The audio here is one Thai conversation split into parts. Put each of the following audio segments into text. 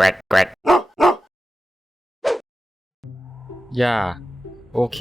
แกรดแกรดย่า โอเค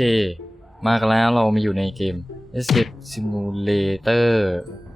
มากันแล้วเรามาอยู่ในเกม Escape Simulator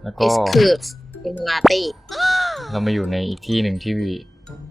แล้วก็เอสคือเอมลาตี้เรามาอยู่ในอีกที่หนึ่งที่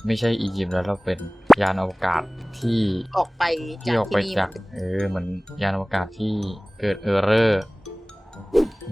ไม่ใช่อียิปต์แล้วเราเป็นยานอวกาศที่ออกไปที่จากออกไปที่นี่จากเออเหมือนยานอวกาศที่เกิดเออร์เรอร์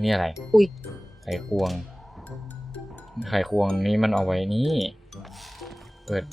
นี่อะไรอุ้ยไขควง ไขควงนี้มันเอาไว้นี่ เปิด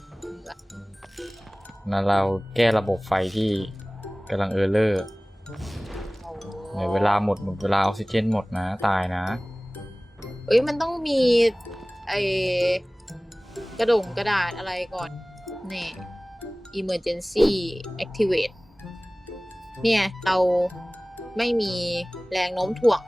นะเราแก้ระบบไฟที่กำลังเออร์เลอร์เดี๋ยวเวลาหมดหมดเวลาออกซิเจนหมดนะตายนะเอ้ยมันต้องมีไอกระดงกระดาษอะไรก่อนนี่ emergency activate เนี่ย เราไม่มีแรงโน้มถ่วง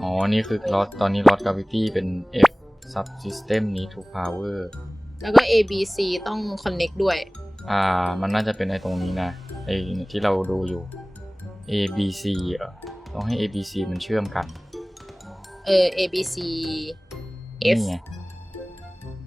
อ๋อ นี่คือลอตตอนนี้ลอตกราวิตี้เป็น F subsystem need to power แล้วก็ A B C ต้อง connect ด้วย อ่า มันน่าจะเป็นไอ้ตรงนี้นะไอ้ที่เราดูอยู่ A B C เหรอต้องให้ A B C มันเชื่อมกันเออ A B C F นี่ไง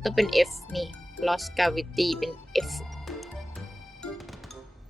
ต้องเป็น F นี่ lost gravity เป็น F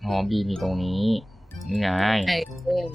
อ๋อ B มีตรงนี้นี่ไง เออ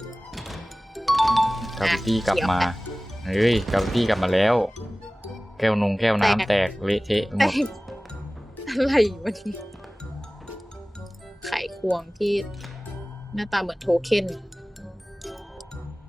กราวิตี้อะกลับมา เฮ้ยกราวิตี้กลับมาแล้ว แก้วนงแก้วน้ำแตกเละเทะไปหมแต่ด อะไรวะนี่ไขควงที่หน้าตาเหมือนโทเค็น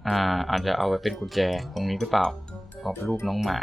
อ่า อาจจะเอาไว้เป็นกุญแจตรงนี้หรือเปล่ากรอบรูปน้องหมา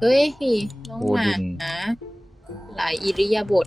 เฮ้ย น้องโอหมาดินหลายอิริยาบถ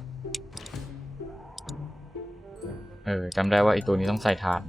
เออจำได้ว่าไอตัวนี้ต้องใส่ฐาน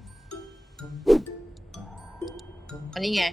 อันนี้ไง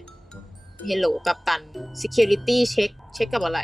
Hello กับตัน Security Check เช็คกับอะไร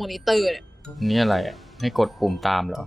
มอนิเตอร์เนี่ยนี่อะไรอะให้กดปุ่มตามเหรอ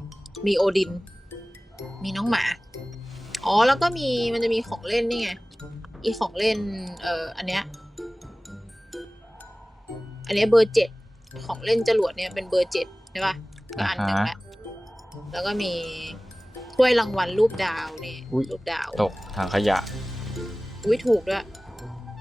มีโอดิน มีน้องหมา อ๋อ แล้วก็มีมันจะมีของเล่นนี่ไง อีของเล่น เอ่อ อันเนี้ย อันเนี้ยเบอร์เจ็ดของเล่นจรวดเนี่ยเป็นเบอร์เจ็ดใช่ปะก็อันหนึ่งอ่าละฮะแล้วก็มีถ้วยรางวัลรูปดาวนี่อุ๊ยรูปดาว ตกถังขยะอุ้ยถูกด้วย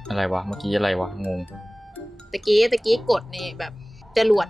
อะไรวะ เมื่อกี้อะไรวะ งง ตะกี้ตะกี้กดนี่แบบจรวด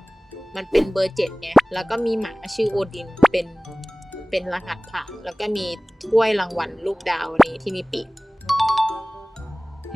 มันเป็นเบอร์เจ็ดไง แล้วก็มีหมาชื่อโอดินเป็นเป็นรหัสผ่านแล้วก็มีถ้วยรางวัลลูกดาวนี้ที่มีปีก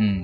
อืม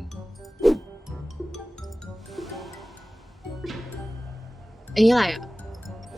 อันนี้อะไรอะ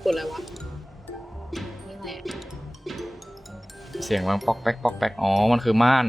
กดอะไรวะนี่อะไรอะ เสียงมันปอกแป๊กปอกแป๊กอ๋อ มันคือม่าน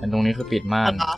อันตรงนี้คือปิดม่าอ๋อนเหรอ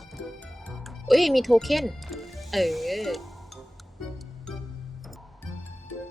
เอ้ย มีโทเค็น เออ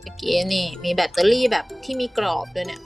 เมื่อกี้นี่ มีแบตเตอรี่แบบที่มีกรอบด้วยเนี่ย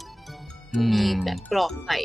อืมีมแบบกรอบใส่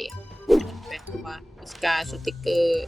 แบบว่าสกาสติกเกอร์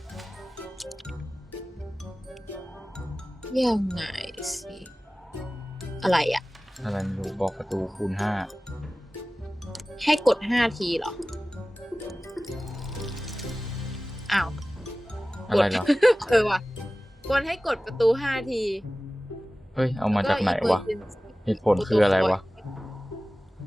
ยังไงสิอะไรอะอะไรไม่รู้บอกประตูคูณห้าให้กดห้าทีเหรอ อ้าว อะไรเหรอ เออว่ะ กดให้กดประตูห้าทีเฮ้ย เอามาจากไหนวะแล้ก็ emergency เหตุผลคืออะไรวะ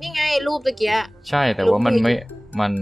นี่ไงรูปตะเกียใช่แต่ว่ามันไม่มัน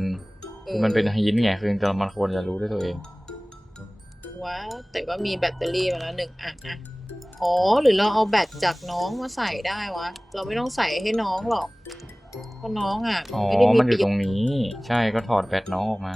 อคือมันเป็นฮินไงคือจะมันควรจะรู้ด้วยตัวเองว่าแต่ว่ามีแบตเตอรี่มาแล้วหนึ่งอันนะอ๋อหรือเราเอาแบตจากน้องมาใส่ได้วะ เราไม่ต้องใส่ให้น้องหรอกเพราะน้องอะอ๋อไม่ได้มีมันอประยู่โยตรชงน์นี้ ใช่ก็ถอดแบตน้องออกมา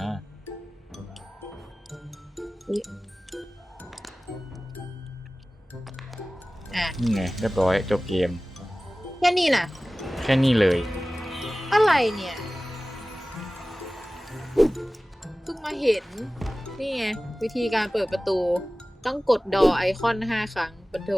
อะนี่ไงเรียบร้อยจบเกม แค่นี้นะแค่นี้เลย อะไรเนี่ยเพิ่งมาเห็น นี่ไงวิธีการเปิดประตู ต้องกดดอไอคอนห้าครั้งบันโท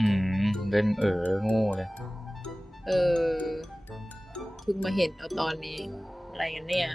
อืมเล่นเออโง่เลย เออเพิ่งมาเห็นเอาตอนนี้ อะไรกันเนี่ย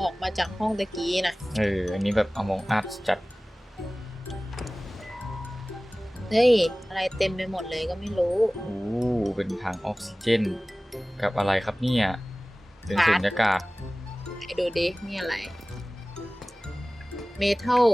ออกมาจากห้องตะกี้นะ เออ อันนี้แบบเอามองอัดจัด เฮ้ย อะไรเต็มไปหมดเลยก็ไม่รู้อู้เป็นถังออกซิเจน กับอะไรครับเนี่ยเป็นครับสุญญากาศให้ดูดินี่อะไร Metal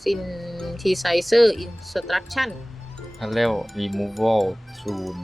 Synthesizer Instruction ทันเร็ว removal tool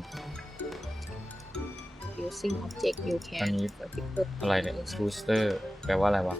using object you อัน can นี้อะไรเนี่ย Truster แปลว่าอะไรวะ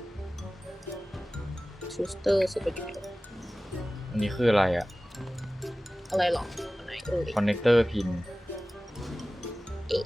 Truster สุดประโยชน์อันนี้คืออะไรอะ อะไรหรออันไหนเอ่ยคอนเนคเตอร์พินเอ๋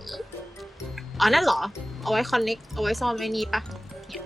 อ๋อนั่นเหรอ เอาไว้คอนเน็กเอาไว้ซ่อมไอ้นี่ปะเนี่ย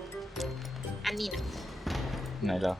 อันนี้นะไหนเหรอ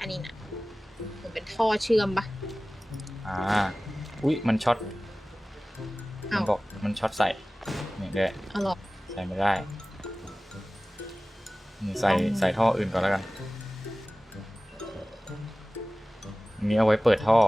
อันนี้นะมันเป็นท่อเชื่อมปะอ่า อุ้ยมันช็อต มัอ้านวบอกมันช็อตใส่ นี่ด้วยเอาหรอใส่ไม่ได้นี่ใส่ต้องใส่ท่ออื่นก่อนแล้วกันอันนี้เอาไว้เปิดท่อ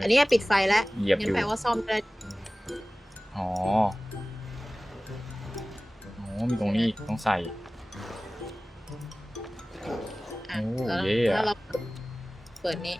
อันนี้ปิดไฟแล้วเหยียบงั้อนยู่ แปลว่าซ่อมได้อ๋อ อ๋อ มีตรงนี้อีกต้องใส่ อะโอ้แล้วเย่อะ แล้วเราเปิดนี้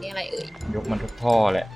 นี่อะไรเอ่ยยกมันทุกท่อแหละ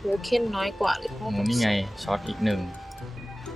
โวเคนน้อยกว่าหรือเท่าโอ้กับนี่ไงช็อตอีกหนึ่ง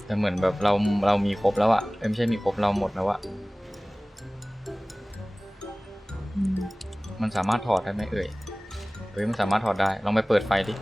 แต่เหมือนแบบเราเรามีครบแล้วอะเอ้ยไม่ใช่มีครบเราหมดแล้วอะ มันสามารถถอดได้ไหมเอ่ยเฮ้ยมันสามารถถอดได้ ลองไปเปิดไฟดิ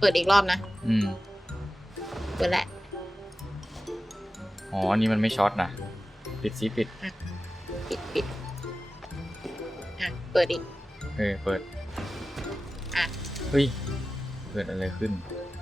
เปิดอีกรอบนะ อืม เปิดแล้วอ๋ออันนี้มันไม่ช็อตนะ ปิดซิปิด ปิดปิดอะ เปิดอีก เออ เปิด อะ เฮ้ย เกิดอะไรขึ้น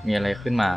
มีอะไรขึ้นมา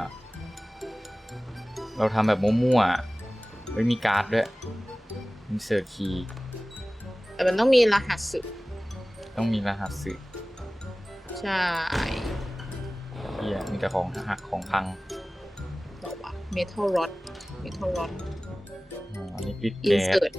เราทำแบบมั่วๆอะเฮ้ยมีการ์ดด้วยมีเสิร์ชคีย์ แต่มันต้องมีรหัสสึต้องมีรหัสสื่อใช่เฮียมีแต่ของหักของพังบอกว่า metal rod metal rod อ๋ออันนี้ปิดแก๊ส insert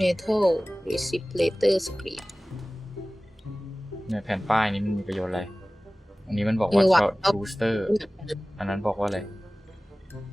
metal recyclator screen เนี่ยแผ่นป้ายนี้มันมีประโยชน์อะไร อันนี้มันบอกว่าเออว่ะทรูสเตอร์ อันนั้นบอกว่าอะไร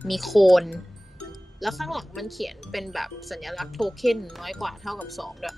มีโคน แล้วข้างหลังมันเขียนเป็นแบบสัญลักษณ์โทเค็นน้อยกว่าเท่ากับสองด้วย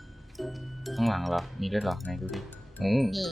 ข้างหลังเหรอ มีด้วยเหรอไหนดูดิโอ้นี่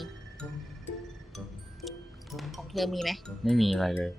ของเธอมีไหมไม่มีอะไรเลย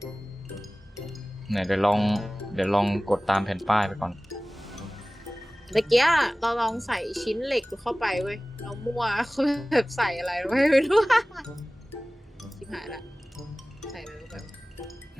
ไหนเดี๋ยวลอง เดี๋ยวลองกดตามแผ่นป้ายไปก่อนตะเกียเราลองใส่ชิ้นเหล็กเข้าไปเว้ย เรามั่วเขาแบบใส่อะไรไว้ไม่รู้ชิบหายละ ใส่อะไรลงไป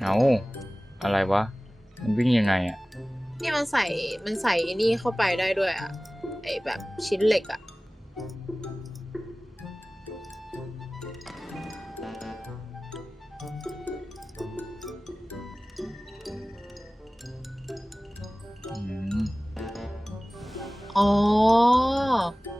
เอาอะไรวะ มันวิ่งยังไงอะ นี่มันใส่มันใส่ไอ้นี่เข้าไปได้ด้วยอะไอแบบชิ้นเหล็กอะอืมอ๋อ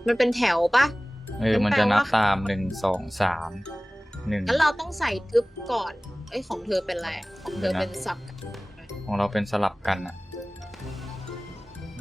มันเป็นแถวปะเออ มันจะนับตามหนึ่งสองสามหนึ่งงั้นเราต้องใส่ทึบก่อน เอ้ยของเธอเป็นอะไรอะของเธอเดี๋ยวนะเป็นสับ ของเราเป็นสลับกันอะ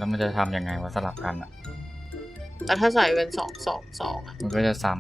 แล้วมันจะทำยังไงวะสลับกันอะ แต่ถ้าใส่เป็นสองสองสองอะ มันก็จะซ้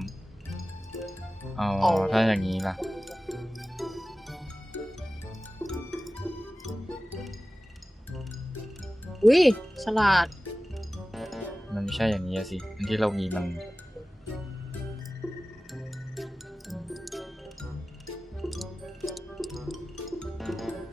ำอ๋ออ๋อ ถ้าอย่างนี้ล่ะ อุ้ยฉลาด มันไม่ใช่อย่างนี้อะสิอันที่เรามีมัน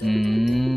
อืม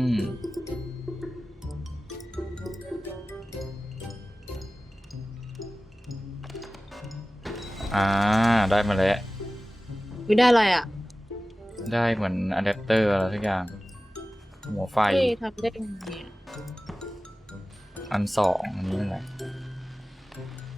ได้มาแล้ว ไม่ได้อะไรอะได้เหมือนอะแดปเตอร์อะไรทุกอย่าง หัวไฟ เฮ้ยทำได้ยังไงอะอันสองอันนี้เป็นไร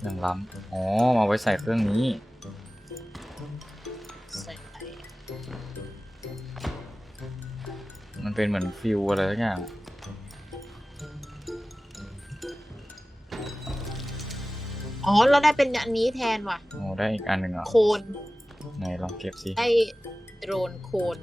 ยังล้ำอ๋อ มาไว้ใส่เครื่องนี้ ใส่อะไรอะมันเป็นเหมือนฟิวอะไรทุกอย่าง อ๋อ เราได้เป็นอันนี้แทนว่ะ โอ้ได้อีกอันหนึ่งเหรอโคนไหนลองเก็บสิได้โดรนโคน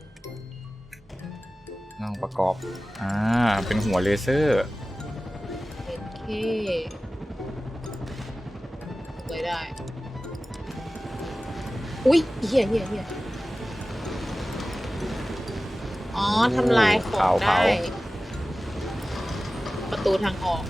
ลองประกอบ อ่า เป็นหัวเลเซอร์เป็นเคเลยได้ อุ้ยเฮียเฮียเฮียอ๋อทำลายขอเผางเผาได้ประตูทางออก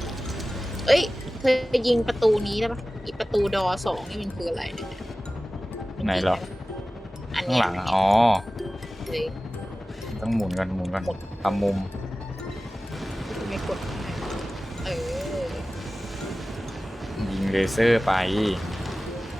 เอ้ย เธอยิงประตูนี้ได้ปะ อีประตูดอสองนี่มันคืออะไรเนี่ยไหนหรอ อันนี้หลัง อ๋อต้องหมุนกันหมุนกันทำมุม ไม่กดเออยิงเลเซอร์ไป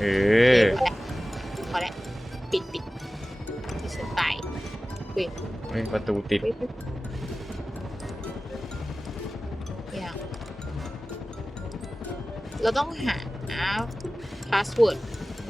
เออ พอแล้วปิดปิดดิฉันตายเเฮ้ยประตูติดอย่างเราต้องหา พาสเวิร์ด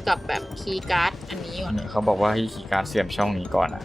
กับแบบคีย์การ์ดอันนี้ก่อนเนี่ยเขาบอกว่าให้คีย์การ์ดเสียบช่องนี้ก่อนอะ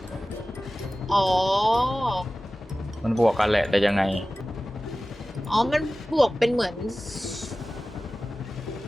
อ๋อ มันบวกกันแหละแต่ยังไง อ๋อ มันบวกเป็นเหมือน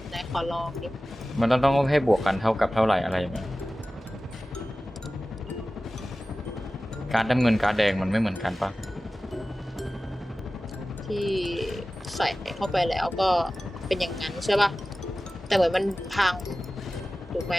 ไหนขอลองดิ มันต้องต้องให้บวกกันเท่ากับเท่าไหร่อะไรไหมการดน้ำเงินการดแดงมันไม่เหมือนกันปะที่ใส่เข้าไปแล้วก็เป็นอย่างนั้นใช่ป่ะ แต่เหมือนมันพังถูกไหม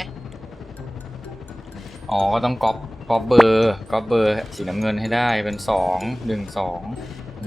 อ๋อก็ต้องก๊อปก๊อปเบอร์ก๊อปเบอร์สีน้ำเงินให้ได้เป็นสองหนึ่งสอง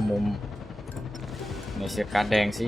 มุมในเสียบการดแดงสิ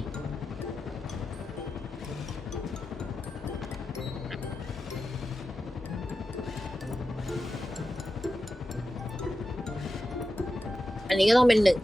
อันนี้ก็ต้องเป็นหนึ่ง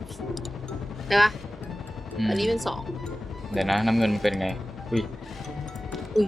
ใช่ป่ะมอันนี้เป็นสองเดี๋ยวนะน้ำเงินมันเป็นไงอุ้ย อุ้ย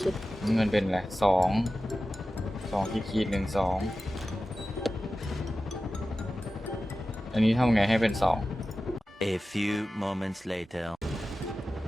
ชุดน้ำเงินเป็นอะไรสองสองขีดขีดหนึ่งสองอันนี้ทำไงให้เป็นสอง A few moments later.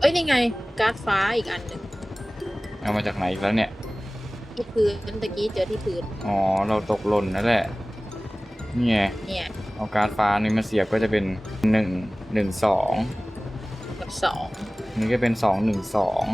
เอ้ยนี่ไง การ์ดฟ้าอีกอันหนึ่งเอามาจากไหนอีกแล้วเนี่ย ที่พื้นตะกี้เจอที่พื้นอ๋อ เราตกหล่นนั่นแหละ นี่ไงเนี่ย เอาการ์ดฟ้านี่มาเสียบก็จะเป็นหนึ่งหนึ่งสองกับ สองนี่ก็เป็นสองหนึ่งสอง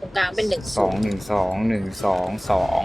ตรงกลางเป็นหนึ่งสองหนึ่งสองหนึ่งสองสอง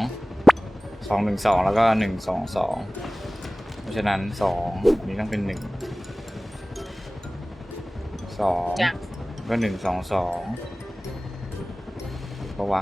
สองหนึ่งสองแล้วก็หนึ่งสองสองเพราะฉะนั้นสองอันนี้ต้องเป็นหนึ่งสองจ้ะก็หนึ่งสองสองเพราะว่า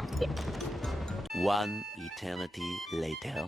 One eternity later.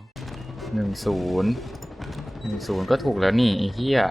หนึ่งศูนย์หนึ่งศูนย์ก็ถูกแล้วนี่ไอ้เหี้ย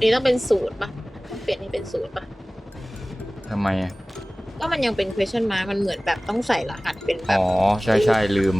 นี่ต้องเป็นศูนย์ป่ะต้องเปลี่ยนให้เป็นศูนย์ป่ะทำไมอะก็มันยังเป็น question mark มันเหมือนแบบต้องใส่รหัสเป็นแบบอ๋อใช่ใช่ลืม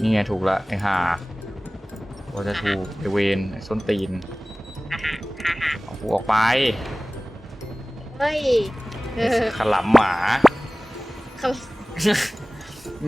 นี่ไงถูกละไอ้ห่าว่าจะถูกไอเวนไอ้ส้นตีนเอากูออกไปเฮ้ยเออขลำหมา เขา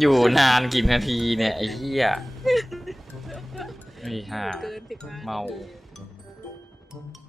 อยู่นานกี่นาทีเนี่ย ไอ้เหี้ยไอ้ห่า เกินสิบห้าเมานาที